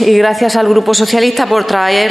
y gracias al Grupo Socialista por traer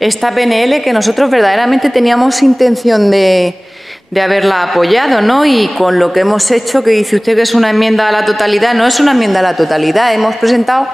esta PNL que nosotros verdaderamente teníamos intención de, de haberla apoyado, ¿no? Y con lo que hemos hecho, que dice usted que es una enmienda a la totalidad, no es una enmienda a la totalidad, hemos presentado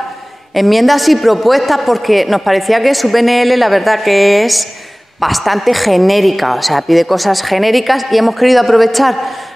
enmiendas y propuestas porque nos parecía que su PNL la verdad que es bastante genérica, o sea, pide cosas genéricas y hemos querido aprovechar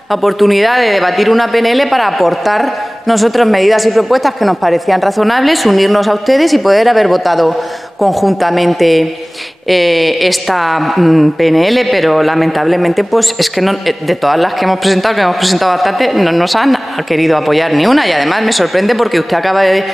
la oportunidad de debatir una PNL para aportar nosotros medidas y propuestas que nos parecían razonables, unirnos a ustedes y poder haber votado conjuntamente eh, esta mm, PNL, pero lamentablemente pues es que eh, de todas las que hemos presentado, que hemos presentado bastante, no nos han querido apoyar ni una y además me sorprende porque usted acaba de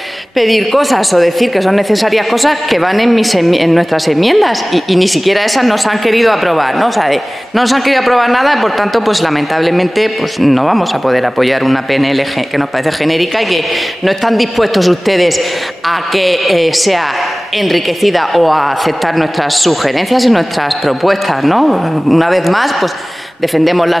pedir cosas o decir que son necesarias cosas que van en, mis, en nuestras enmiendas y, ni siquiera esas nos han querido aprobar, ¿no? O sea, no nos han querido aprobar nada y por tanto pues lamentablemente pues no vamos a poder apoyar una PNL que nos parece genérica y que no están dispuestos ustedes a que eh, sea enriquecida o a aceptar nuestras sugerencias y nuestras propuestas, ¿no? Una vez más, pues defendemos la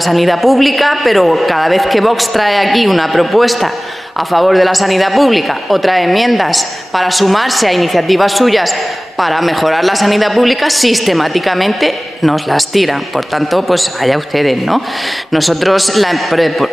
sanidad pública, pero cada vez que Vox trae aquí una propuesta a favor de la sanidad pública o trae enmiendas para sumarse a iniciativas suyas para mejorar la sanidad pública, sistemáticamente nos las tiran. Por tanto, pues allá ustedes, ¿no? Nosotros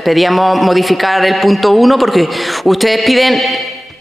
pedíamos modificar el punto uno porque ustedes piden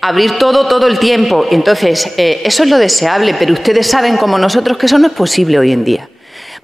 abrir todo todo el tiempo. Entonces, eh, eso es lo deseable, pero ustedes saben como nosotros que eso no es posible hoy en día.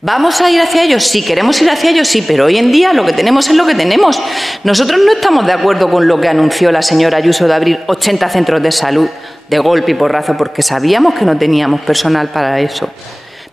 ¿Vamos a ir hacia ellos? Sí, queremos ir hacia ellos, sí, pero hoy en día lo que tenemos es lo que tenemos. Nosotros no estamos de acuerdo con lo que anunció la señora Ayuso de abrir 80 centros de salud de golpe y porrazo, porque sabíamos que no teníamos personal para eso.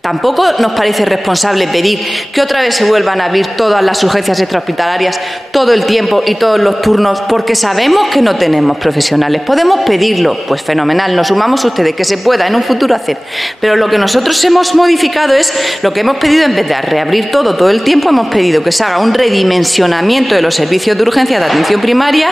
Tampoco nos parece responsable pedir que otra vez se vuelvan a abrir todas las urgencias extrahospitalarias todo el tiempo y todos los turnos, porque sabemos que no tenemos profesionales. Podemos pedirlo, pues fenomenal, nos sumamos ustedes, que se pueda en un futuro hacer. Pero lo que nosotros hemos modificado es lo que hemos pedido en vez de reabrir todo todo el tiempo, hemos pedido que se haga un redimensionamiento de los servicios de urgencia de atención primaria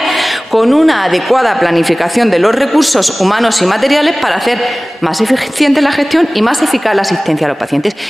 con una adecuada planificación de los recursos humanos y materiales para hacer más eficiente la gestión y más eficaz la asistencia a los pacientes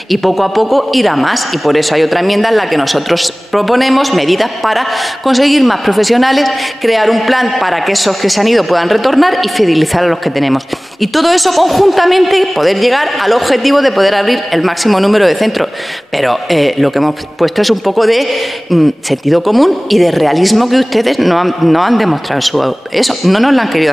y poco a poco irá más y por eso hay otra enmienda en la que nosotros proponemos medidas para conseguir más profesionales, crear un plan para que esos que se han ido puedan retornar y fidelizar a los que tenemos. Y todo eso conjuntamente poder llegar al objetivo de poder abrir el máximo número de centros. Pero eh, lo que hemos puesto es un poco de mm, sentido común y de realismo que ustedes no han, no han demostrado su, eso. No nos lo han querido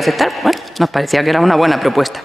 aceptar. Bueno, nos parecía que era una buena propuesta.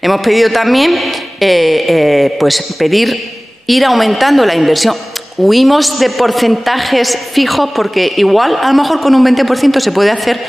Hemos pedido también eh, eh, pues pedir ir aumentando la inversión. Huimos de porcentajes fijos porque igual a lo mejor con un 20% se puede hacer,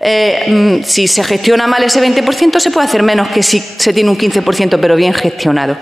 eh, mm, si se gestiona mal ese 20% se puede hacer menos que si se tiene un 15% pero bien gestionado.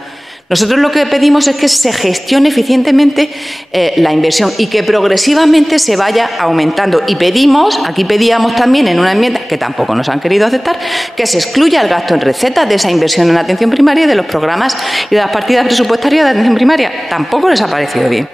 Nosotros lo que pedimos es que se gestione eficientemente eh, la inversión y que progresivamente se vaya aumentando. Y pedimos, aquí pedíamos también en una enmienda que tampoco nos han querido aceptar, que se excluya el gasto en recetas de esa inversión en atención primaria y de los programas y de las partidas presupuestarias de atención primaria. Tampoco les ha parecido bien.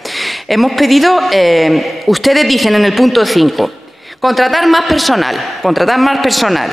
Hemos pedido, eh, ustedes dicen en el punto 5, contratar más personal, contratar más personal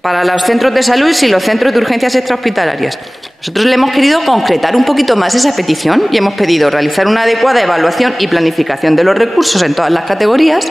para los centros de salud y los centros de urgencias extrahospitalarias. Nosotros le hemos querido concretar un poquito más esa petición y hemos pedido realizar una adecuada evaluación y planificación de los recursos en todas las categorías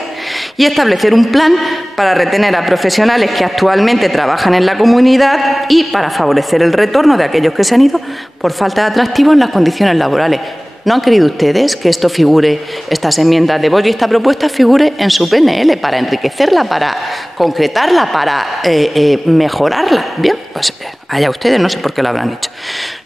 y establecer un plan para retener a profesionales que actualmente trabajan en la comunidad y para favorecer el retorno de aquellos que se han ido por falta de atractivo en las condiciones laborales. ¿No han querido ustedes que esto figure, estas enmiendas de voz y esta propuesta figure en su PNL para enriquecerla, para concretarla, para eh, eh, mejorarla? Bien, pues eh, allá ustedes, no sé por qué lo habrán hecho.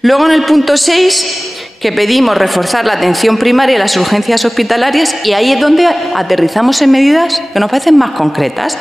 Luego en el punto 6, que pedimos reforzar la atención primaria y las urgencias hospitalarias, y ahí es donde aterrizamos en medidas que nos parecen más concretas.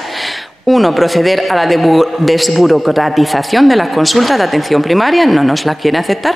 Uno, proceder a la desburocratización de las consultas de atención primaria, no nos la quieren aceptar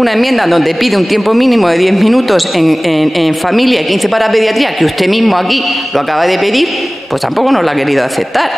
una enmienda donde pide un tiempo mínimo de 10 minutos en, familia y 15 para pediatría, que usted mismo aquí lo acaba de pedir, pues tampoco nos lo ha querido aceptar.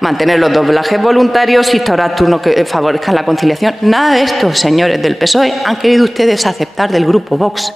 Mantener los doblajes voluntarios, instaurar turnos que favorezcan la conciliación. Nada de esto, señores del PSOE, han querido ustedes aceptar del grupo Vox.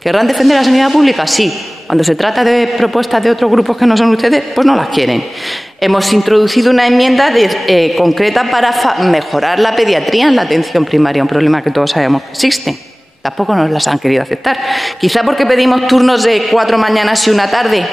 ¿Querrán defender la sanidad pública? Sí. Cuando se trata de propuestas de otros grupos que no son ustedes, pues no las quieren. Hemos introducido una enmienda eh, concreta para mejorar la pediatría en la atención primaria, un problema que todos sabemos que existe. Tampoco nos las han querido aceptar. Quizá porque pedimos turnos de cuatro mañanas y una tarde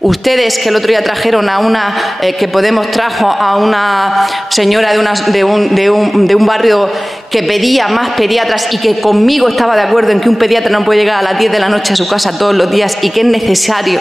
Ustedes que el otro día trajeron a una, eh, que Podemos trajo a una señora de, un, de, un, barrio que pedía más pediatras y que conmigo estaba de acuerdo en que un pediatra no puede llegar a las 10 de la noche a su casa todos los días y que es necesario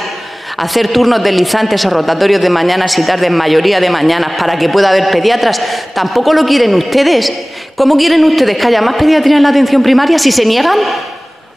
hacer turnos deslizantes o rotatorios de mañanas y tardes, mayoría de mañanas, para que pueda haber pediatras. Tampoco lo quieren ustedes. ¿Cómo quieren ustedes que haya más pediatría en la atención primaria si se niegan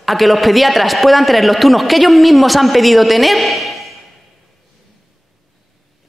a que los pediatras puedan tener los turnos que ellos mismos han pedido tener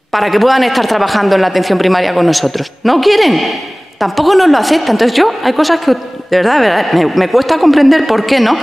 para que puedan estar trabajando en la atención primaria con nosotros? No quieren. Tampoco nos lo aceptan. Entonces yo hay cosas que de verdad, me, cuesta comprender por qué no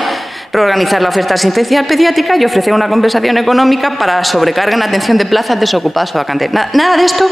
reorganizar la oferta asistencial pediátrica y ofrecer una compensación económica para sobrecarga en atención de plazas desocupadas o vacantes. Nada, de esto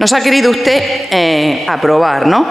nos ha querido usted eh, aprobar, ¿no?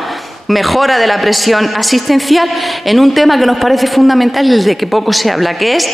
Mejora de la presión asistencial en un tema que nos parece fundamental y desde que poco se habla, que es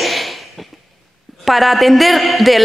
para atender de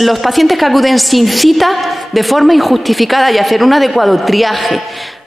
los pacientes que acuden sin cita de forma injustificada y hacer un adecuado triaje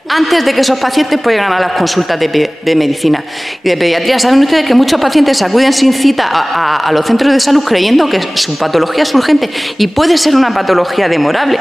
antes de que esos pacientes puedan a las consultas de, medicina y de pediatría. Saben ustedes que muchos pacientes acuden sin cita a, los centros de salud creyendo que su patología es urgente y puede ser una patología demorable.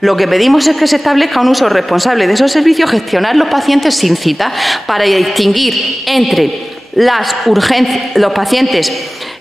Lo que pedimos es que se establezca un uso responsable de esos servicios, gestionar los pacientes sin cita para distinguir entre las los pacientes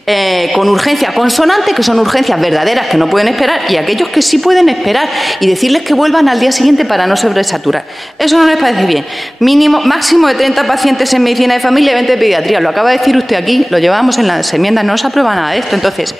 eh, con urgencia consonante, que son urgencias verdaderas que no pueden esperar, y aquellos que sí pueden esperar y decirles que vuelvan al día siguiente para no sobresaturar. Eso no les parece bien. Mínimo, máximo de 30 pacientes en medicina de familia y 20 de pediatría. Lo acaba de decir usted aquí, lo llevamos en las enmiendas, no se aprueba nada de esto. Entonces,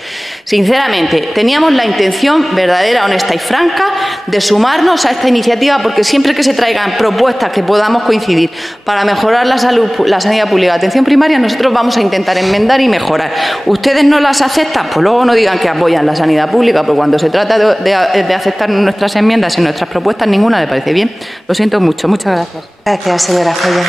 sinceramente, teníamos la intención verdadera, honesta y franca de sumarnos a esta iniciativa porque siempre que se traigan propuestas que podamos coincidir para mejorar la salud, la sanidad pública, la atención primaria, nosotros vamos a intentar enmendar y mejorar ustedes no las aceptan, pues luego no digan que apoyan la sanidad pública, porque cuando se trata de, aceptar nuestras enmiendas y nuestras propuestas, ninguna le parece bien. Lo siento mucho. Muchas gracias. Gracias, señora Joya.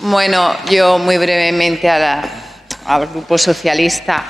Bueno, yo muy brevemente al Grupo Socialista.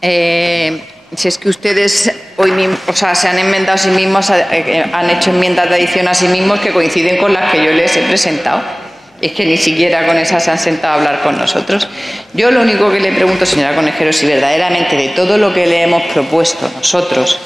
Eh, si es que ustedes hoy mismo, o sea, se han enmendado a sí mismos, eh, han hecho enmiendas de adición a sí mismos que coinciden con las que yo les he presentado. Es que ni siquiera con esas se han sentado a hablar con nosotros. Yo lo único que le pregunto, señora Conejero, si verdaderamente de todo lo que le hemos propuesto nosotros,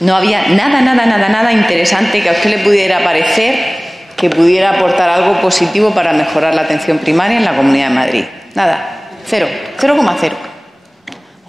no había nada, nada, nada, nada interesante que a usted le pudiera parecer que pudiera aportar algo positivo para mejorar la atención primaria en la Comunidad de Madrid. Nada, cero, 0,0.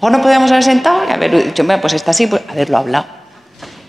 O no podemos haber sentado y haber dicho, bueno, pues está así, pues haberlo hablado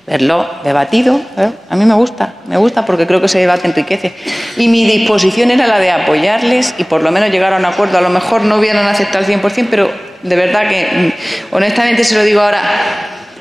verlo debatido. ¿eh? A mí me gusta, me gusta porque creo que ese debate enriquece. Y mi disposición era la de apoyarles y por lo menos llegar a un acuerdo. A lo mejor no hubieran aceptado al 100%, pero de verdad que, mm, honestamente se lo digo ahora,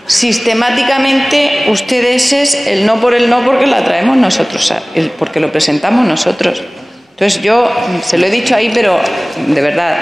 sistemáticamente ustedes es el no por el no porque la traemos nosotros, porque lo presentamos nosotros. Entonces yo se lo he dicho ahí, pero de verdad,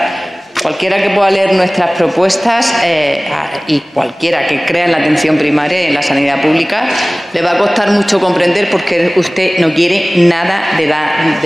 Cualquiera que pueda leer nuestras propuestas eh, y cualquiera que crea en la atención primaria y en la sanidad pública, le va a costar mucho comprender porque usted no quiere nada de,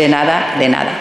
nada, de nada.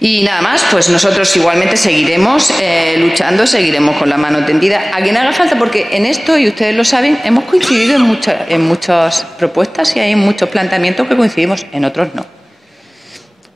Y nada más, pues nosotros igualmente seguiremos eh, luchando, seguiremos con la mano tendida a quien haga falta, porque en esto, y ustedes lo saben, hemos coincidido en, muchas, en muchas propuestas y hay muchos planteamientos que coincidimos, en otros no.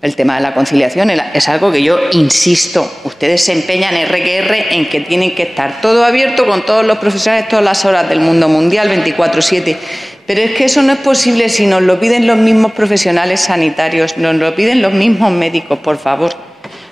El tema de la conciliación es algo que yo insisto. Ustedes se empeñan RQR en que tienen que estar todo abierto con todos los profesionales todas las horas del mundo mundial 24/7. Pero es que eso no es posible si nos lo piden los mismos profesionales sanitarios, nos lo piden los mismos médicos, por favor.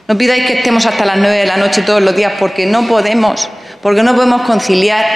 No pidáis que estemos hasta las 9 de la noche todos los días porque no podemos porque no podemos conciliar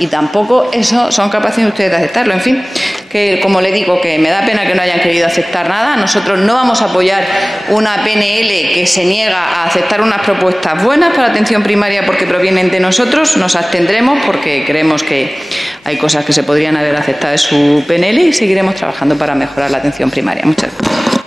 y tampoco eso son capaces ustedes de aceptarlo. En fin, que como le digo, que me da pena que no hayan querido aceptar nada. Nosotros no vamos a apoyar una PNL que se niega a aceptar unas propuestas buenas para atención primaria porque provienen de nosotros. Nos abstendremos porque creemos que hay cosas que se podrían haber aceptado de su PNL y seguiremos trabajando para mejorar la atención primaria. Muchas gracias.